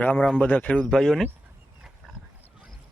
રામ રામ બધા ખેડૂત ભાઈઓને.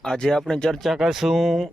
આજે આપણે ચર્ચા કરશું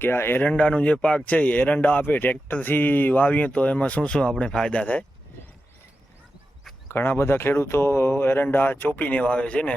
કે આ એરંડાનું જે પાક છે, એ એરંડા આપણે ટ્રેક્ટરથી વાવીએ તો એમાં શું શું આપણે ફાયદા થાય? ઘણા બધા ખેડૂતો એરંડા ચોપીને વાવે છે ને,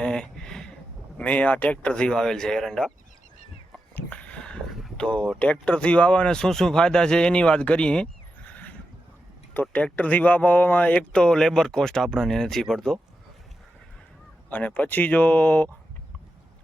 મેં આ ટ્રેક્ટરથી વાવેલ છે એરંડા. તો ટ્રેક્ટરથી વાવવાના શું શું ફાયદા છે એની વાત કરીએ. તો ટ્રેક્ટરથી વાવવામાં એક તો લેબર કોસ્ટ આપણને નથી પડતો. અને પછી જો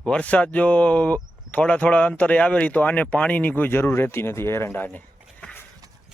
વરસાદ જો થોડા થોડા અંતરે આવેલી તો આને પાણીની કોઈ જરૂર રહેતી નથી એરંડાને.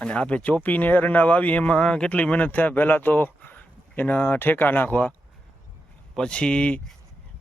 અને આપણે ચોપીને એરંડા વાવી એમાં કેટલી મહેનત થાય? પહેલાં તો એના ઠેકા નાખવા. પછી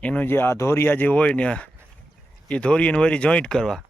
એનું જે આ ધોરિયા જે હોય ને, એ ધોરીને વરી જોઈન્ટ કરવા.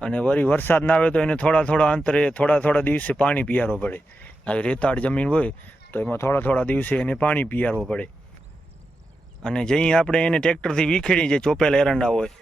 અને વરી વરસાદ ના આવે તો એને થોડા થોડા અંતરે, થોડા થોડા દિવસે પાણી પીયારવું પડે. આવી રેતાળ જમીન હોય તો એમાં થોડા થોડા દિવસે એને પાણી પીયારવું પડે. અને જઈ આપણે એને ટ્રેક્ટરથી વીખેડી જે ચોપેલા એરંડા હોય,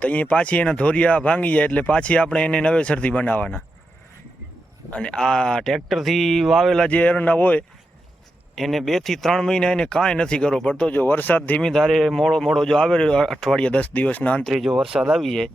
તો અહીં પાછી એના ધોરિયા ભાંગી જાય એટલે પાછી આપણે એને નવેસરથી બનાવવાના. અને આ ટ્રેક્ટરથી વાવેલા જે એરંડા હોય, એને બેથી ત્રણ મહિના એને કાંઈ નથી કરવો પડતો. જો વરસાદ ધીમી ધારે મોડો મોડો જો આવે, અઠવાડિયા દસ દિવસના અંતરે જો વરસાદ આવી જાય,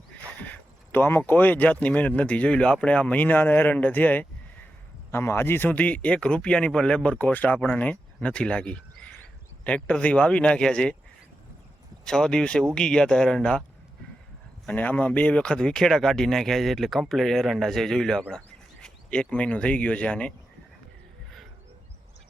તો આમાં કોઈ જાતની મહેનત નથી. જોઈ લો, આપણે આ મહિનાના એરંડા થયા આમાં હજી સુધી એક રૂપિયાની પણ લેબર કોસ્ટ આપણને નથી લાગી. ટ્રેક્ટરથી વાવી નાખ્યા છે. છ દિવસે ઉગી ગયા હતા એરંડા. અને આમાં બે વખત વિખેડા કાઢી નાખ્યા છે એટલે કમ્પ્લીટ એરંડા છે, જોઈ લો આપણા. એક મહિનો થઈ ગયો છે આને.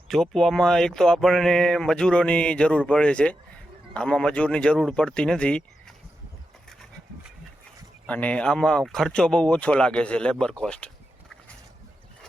ચોપવામાં એક તો આપણને મજૂરોની જરૂર પડે છે. આમાં મજૂરની જરૂર પડતી નથી. અને આમાં ખર્ચો બહુ ઓછો લાગે છે લેબર કોસ્ટ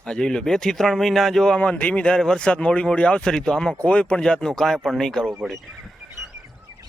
આ જોઈ લો બેથી ત્રણ મહિના જો આમાં ધીમી ધારે વરસાદ મોડી મોડી આવશે તો આમાં કોઈ પણ જાતનું કાંઈ પણ નહીં કરવું પડે.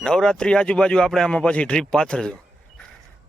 નવરાત્રી આજુબાજુ આપણે આમાં પછી ડ્રીપ પાથરશું.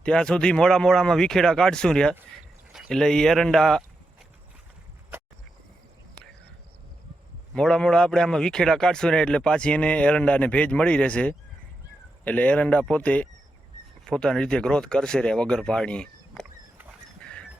ત્યાં સુધી મોડા મોડામાં વિખેડા કાઢશું રહ્યા. એટલે એ એરંડા મોડા મોડા આપણે આમાં વિખેડા કાઢશું ને એટલે પાછી એને એરંડાને ભેજ મળી રહેશે. એટલે એરંડા પોતે પોતાની રીતે ગ્રોથ કરશે રે વગર પાણી.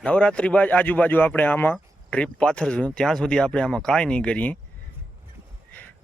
નવરાત્રી બાજ આજુબાજુ આપણે આમાં ડ્રીપ પાથરશું. ત્યાં સુધી આપણે આમાં કાંઈ નહીં કરીએ.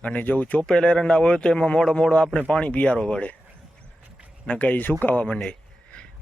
અને જો ચોપેલ એરંડા હોય તો એમાં મોડો મોડો આપણે પાણી પિયારો પડે ને એ સુકાવા માંડે.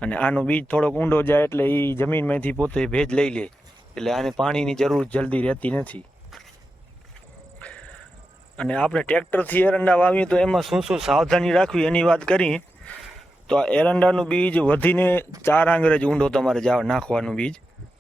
અને આનો બીજ થોડોક ઊંડો જાય એટલે એ જમીનમાંથી પોતે ભેજ લઈ લે. એટલે આને પાણીની જરૂર જલ્દી રહેતી નથી. અને આપણે ટ્રેક્ટરથી એરંડા વાવીએ તો એમાં શું શું સાવધાની રાખવી એની વાત કરીએ. તો આ એરંડાનું બીજ વધીને ચાર આંગળે જ ઊંડો તમારે જાવ નાખવાનું બીજ.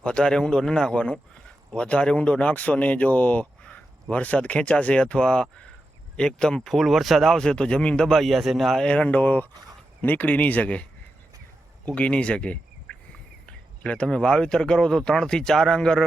વધારે ઊંડો ન નાખવાનું. વધારે ઊંડો નાખશો ને જો વરસાદ ખેંચાશે અથવા એકદમ ફૂલ વરસાદ આવશે તો જમીન દબાઈ જશે ને આ એરંડો નીકળી નહીં શકે, ઉગી નહીં શકે. એટલે તમે વાવેતર કરો તો ત્રણથી ચાર આંગર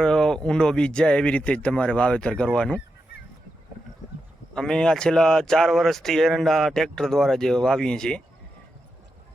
ઊંડો બીજ જાય એવી રીતે જ તમારે વાવેતર કરવાનું. અમે આ છેલ્લા ચાર વર્ષથી એરંડા ટ્રેક્ટર દ્વારા જે વાવીએ છીએ.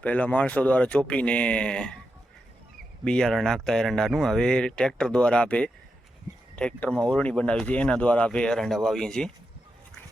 પહેલાં માણસો દ્વારા ચોપીને બિયારણ નાખતા એરંડાનું હવે ટ્રેક્ટર દ્વારા આપે. ટ્રેક્ટરમાં ઓરણી બનાવી છે, એના દ્વારા આપણે એરંડા વાવીએ છીએ.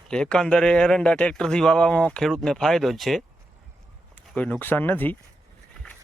એટલે એકંદરે એરંડા ટ્રેક્ટરથી વાવવામાં ખેડૂતને ફાયદો જ છે. કોઈ નુકસાન નથી.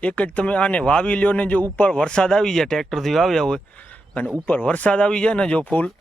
એક જ તમે આને વાવી લ્યો ને જો ઉપર વરસાદ આવી જાય ટ્રેક્ટરથી વાવ્યા હોય, અને ઉપર વરસાદ આવી જાય ને જો ફૂલ,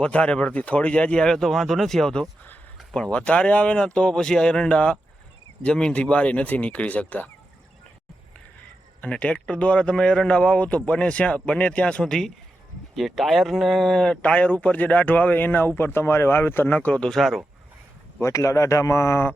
વધારે પડતી થોડી જાજી આવે તો વાંધો નથી આવતો. પણ વધારે આવે ને તો પછી આ એરંડા જમીનથી બહાર નથી નીકળી શકતા. અને ટ્રેક્ટર દ્વારા તમે એરંડા વાવો તો બને ત્યાં બને ત્યાં સુધી જે ટાયરને ટાયર ઉપર જે દાઢો આવે એના ઉપર તમારે વાવેતર ન કરો તો સારું. વચલા દાઢામાં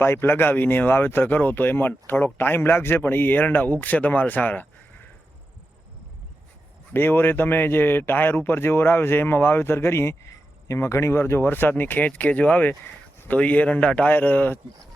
પાઇપ લગાવીને વાવેતર કરો તો એમાં થોડોક ટાઈમ લાગશે પણ એ એરંડા ઉગશે તમારે સારા. બે ઓરે તમે જે ટાયર ઉપર જે ઓર આવે છે એમાં વાવેતર કરીએ. એમાં ઘણીવાર જો વરસાદની ખેંચ કે જો આવે તો એ એરંડા ટાયર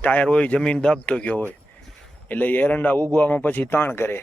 ટાયર હોય, જમીન દબતો ગયો હોય. એટલે એ એરંડા ઉગવામાં પછી તાણ કરે.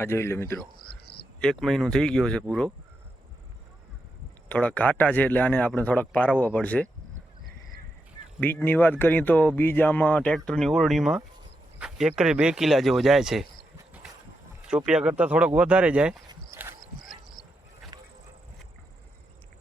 આ જોઈ લો મિત્રો. એક મહિનો થઈ ગયો છે પૂરો. થોડાક ઘાટા છે એટલે આને આપણે થોડાક પારવવા પડશે. બીજની વાત કરીએ તો બીજ આમાં ટ્રેક્ટરની ઓરડીમાં એકરે બે કિલા જેવો જાય છે. ચોપિયા કરતાં થોડોક વધારે જાય.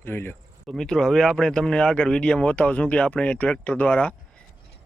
જોઈ લો. તો મિત્રો હવે આપણે તમને આગળ વિડીયોમાં બતાવશું કે આપણે ટ્રેક્ટર દ્વારા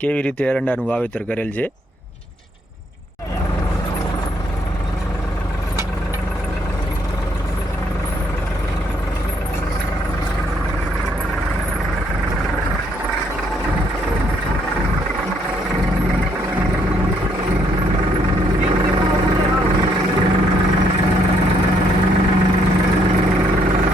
કેવી રીતે એરંડાનું વાવેતર કરેલ છે.